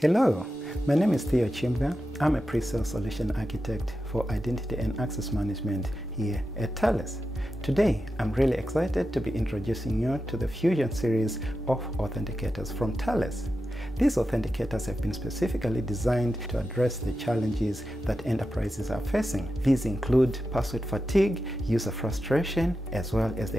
Hello, my name is Theo Chimbga. I'm a pre-sale solution architect for identity and access management here at Thales. Today, I'm really excited to be introducing you to the Fusion series of authenticators from Thales. These authenticators have been specifically designed to address the challenges that enterprises are facing. These include password fatigue, user frustration, as well as the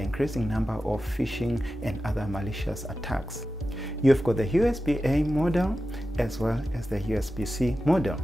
increasing number of phishing and other malicious attacks. You've got the USB-A model as well as the USB-C model.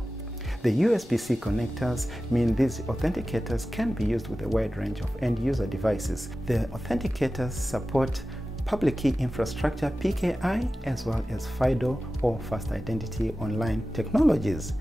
The USB-C connectors mean these authenticators can be used with a wide range of end-user devices. The authenticators support public key infrastructure PKI as well as FIDO or fast identity online technologies.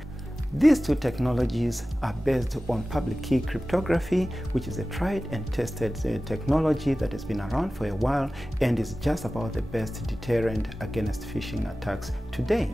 These two technologies are based on public key cryptography, which is a tried and tested uh, technology that has been around for a while and is just about the best deterrent against phishing attacks today.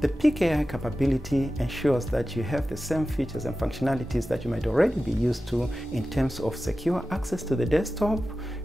The PKI capability ensures that you have the same features and functionalities that you might already be used to in terms of secure access to the desktop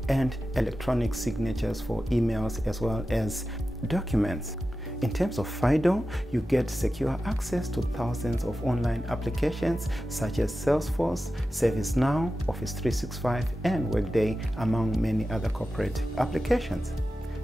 and electronic signatures for emails as well as documents. In terms of FIDO, you get secure access to thousands of online applications such as Salesforce, ServiceNow, Office 365, and Workday, among many other corporate applications.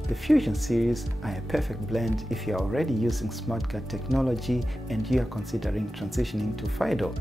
The Fusion series are a perfect blend if you are already using SmartCard technology and you are considering transitioning to FIDO.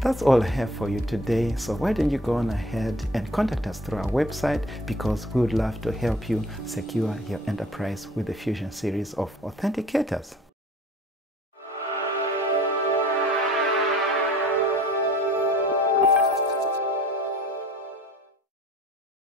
That's all I have for you today, so why don't you go on ahead and contact us through our website because we would love to help you secure your enterprise with the Fusion series of authenticators.